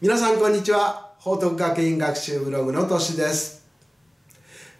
皆さんこんにちは。報徳学院学習ブログのとしです、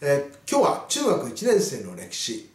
え、今日は中学1年生の歴史。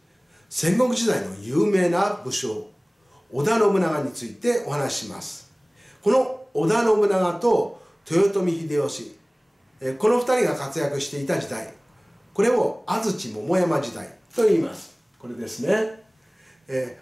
戦国時代の有名な武将織田信長についてお話します。この織田信長と豊臣秀吉、え、この2人が活躍していた時代これを安土桃山時代と言います。これですね、え、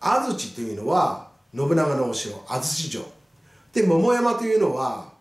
安土というのは信長のお城安土城で桃山というのは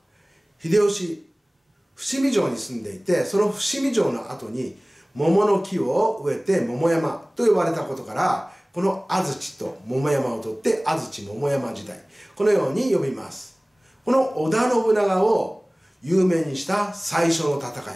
秀吉伏見城に住んでいてその伏見城の後に桃の木を植えて桃山と呼ばれたことからこの安土と桃山を取って安土桃山時代このように呼びます。この織田信長を有名にした最初の戦い。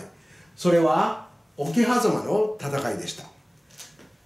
それは桶狭間の戦いでした、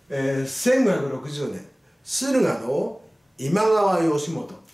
えー、1560年駿河の今川義元。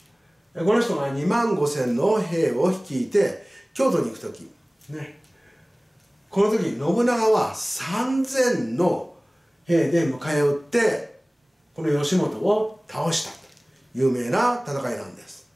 この人が2万5千の兵を率いて京都に行く時。ね。この時信長は3,000の兵で迎え撃ってこの義元を倒したと。有名な戦いなんです。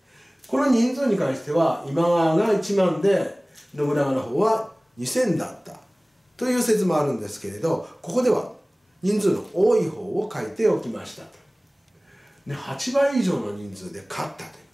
この人数に関しては今川が1万で信長の方は2,000だったという説もあるんですけれどここでは人数の多い方を書いておきましたと、ね、8倍以上の人数で勝ったと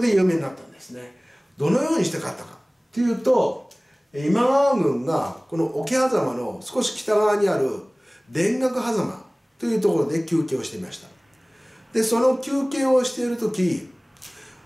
で有名になったんですね。どのようにして勝ったかというと今川軍がこの桶狭間の少し北側にある田楽狭間というところで休憩をしていました。でその休憩をしている時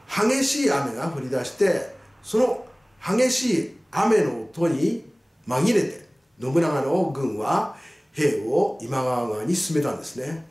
激しい雨が降り出してその激しい雨の音に紛れて信長の軍は兵を今川側に進めたんですね。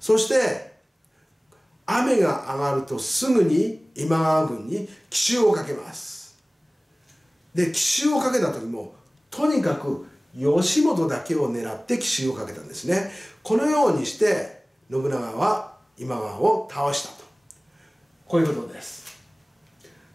そして雨が上がるとすぐに今川軍に奇襲をかけます。で奇襲をかけた時もとにかく義元だけを狙って奇襲をかけたんですね。このようにして信長は今川を倒したと。こういうことです。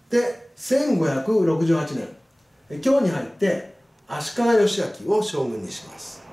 で1568年今日に入って足利義昭を将軍にします。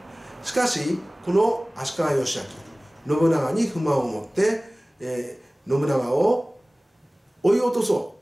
しかしこの足利義昭信長に不満を持ってえ、信長を追い落とそ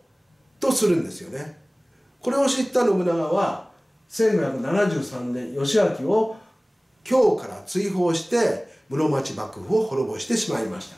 うとするんですよね。これを知った信長は1573年義明を京から追放して室町幕府を滅ぼしてしまいまし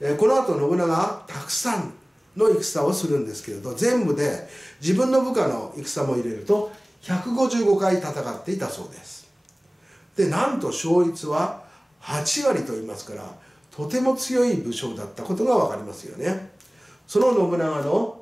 た、この後信長はたくさんの戦をするんですけれど全部で自分の部下の戦も入れると155回戦っていたそうです。でなんと勝率は8割と言いますからとても強い武将だったことが分かりますよね。その信長の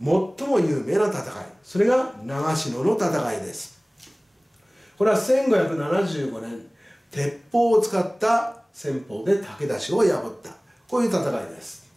最も有名な戦い。それが長篠の戦いです。これは1575年鉄砲を使った戦法で武田氏を破った。こういう戦いです、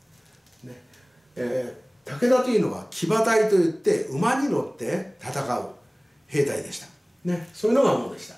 ね。えー、武田というのは騎馬隊といって馬に乗って戦う兵隊でした、ね、そういうのがものでした。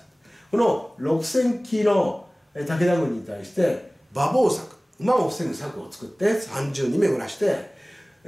この6000騎の武田軍に対して馬防柵。馬を防ぐ柵を作って三重に巡らして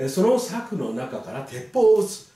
その柵の中から鉄砲を撃つ。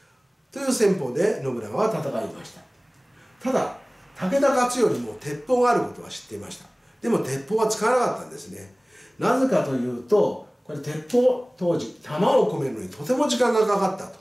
という戦法で信長は戦いました。ただ武田勝頼も鉄砲があることは知っていました。でも鉄砲は使わなかったんですね。なぜかというとこれ鉄砲当時弾を込めるのにとても時間がかかったと。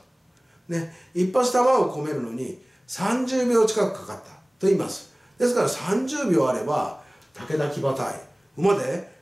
ね一発弾を込めるのに30秒近くかかったと言います。ですから30秒あれば武田騎馬隊馬で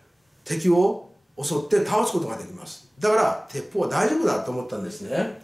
敵を襲って倒すことができます。だから鉄砲は大丈夫だと思ったんですね。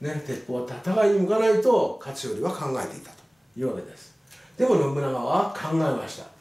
ね鉄砲は戦いに向かないと勝頼は考えていたというわけです。でも信長は考えました。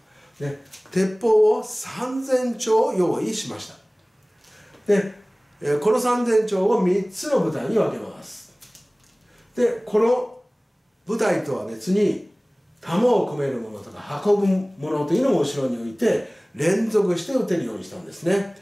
ね、鉄砲を3000丁用意しました。でこの3000丁を3つの部隊に分けます。でこの部隊とは別に弾を込めるものとか運ぶものというのも後ろに置いて連続して打てるようにしたんですね、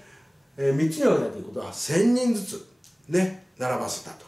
えー、3つに分けたということは1000人ずつね並ばせたと。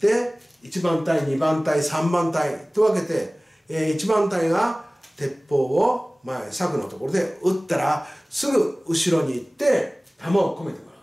で1番隊2番隊3番隊と分けて、えー、1番隊が鉄砲を前柵のところで撃ったらすぐ後ろに行って弾を込めてもら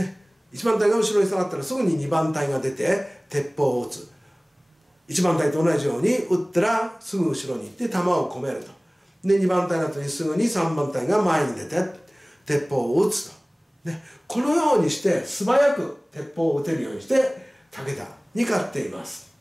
うと。ね1番隊が後ろに下がったらすぐに2番隊が出て鉄砲を撃つ。1番隊と同じように撃ったらすぐ後ろに行って弾を込めると。で2番隊の後にすぐに3番隊が前に出て鉄砲を撃つと。ね、このようにして素早く鉄砲を撃てるようにして武田に勝っています。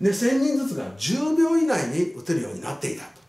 で1000人ずつが10秒以内に撃てるようになっていたと。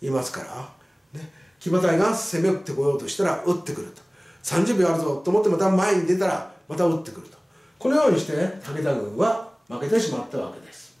言いますから、ね、騎馬隊が攻めてこようとしたら撃ってくると。30秒あるぞと思ってまた前に出たらまた撃ってくると。このようにして武田軍は負けてしまったわけです、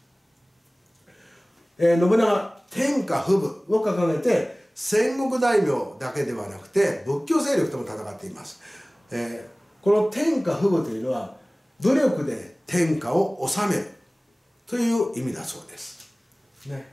えー、信長天下不武を掲げて戦国大名だけではなくて仏教勢力とも戦っています、えー、この天下不武というのは武力で天下を治めるという意味だそうです、ね、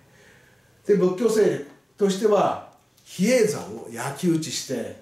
で仏教勢力としては比叡山を焼き討ちして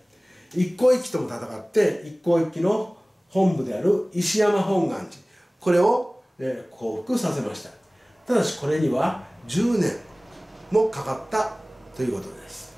一向一揆とも戦って一向一揆の本部である石山本願寺これを、え降伏させました。ただしこれには10年もかかったということです。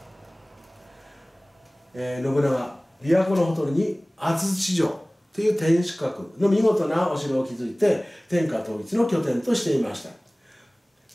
えー、信長琵琶湖のほとりに厚土城という天守閣の見事なお城を築いて天下統一の拠点としていました。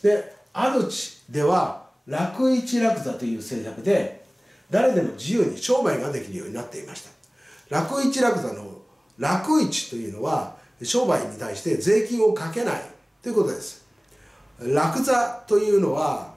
で安土では楽一楽座という政策で誰でも自由に商売ができるようになっていました。楽一楽座の楽一というのは商売に対して税金をかけないということです。楽座というのは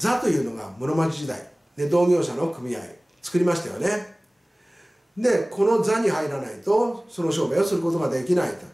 座というのが室町時代で同業者の組合作りましたよね。でこの座に入らないとその商売をすることができないと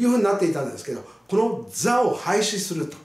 いうふうになっていたんですけどこの座を廃止すると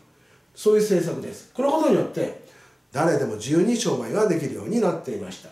そういう政策です。このことによって誰でも自由に商売ができるようになっていました。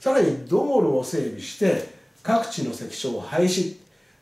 さらに道路を整備して各地の関所を廃止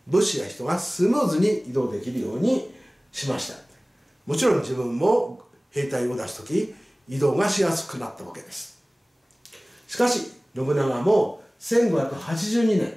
物資や人がスムーズに移動できるようにしました。もちろん自分も兵隊を出す時移動がしやすくなったわけです。しかし信長も1582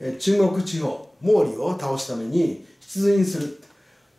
年中国地方毛利を倒すために出陣する。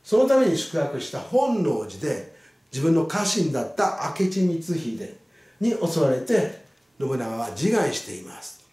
そのために宿泊した本能寺で自分の家臣だった明智光秀に襲われて信長は自害しています。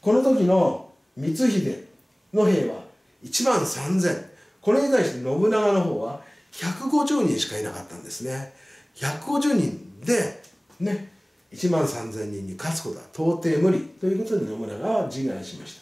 この時の光秀の兵は1万3000これに対して信長の方は150人しかいなかったんですね。150人でね1万3000人に勝つことは到底無理ということで信長は自害しまし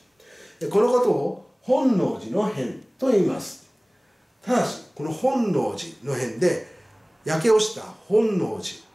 た。このことを本能寺の変と言います。ただしこの本能寺の変で焼け落ちた本能寺。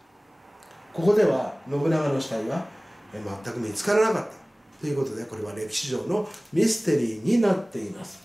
ここでは信長の死体は全く見つからなかったということでこれは歴史上のミステリーになっています。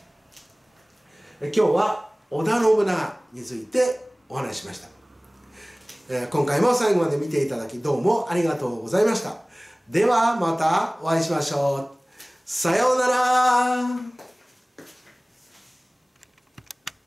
今日は織田信長についてお話ししました。え今回も最後まで見ていただきどうもありがとうございました。ではまたお会いしましょう。さようなら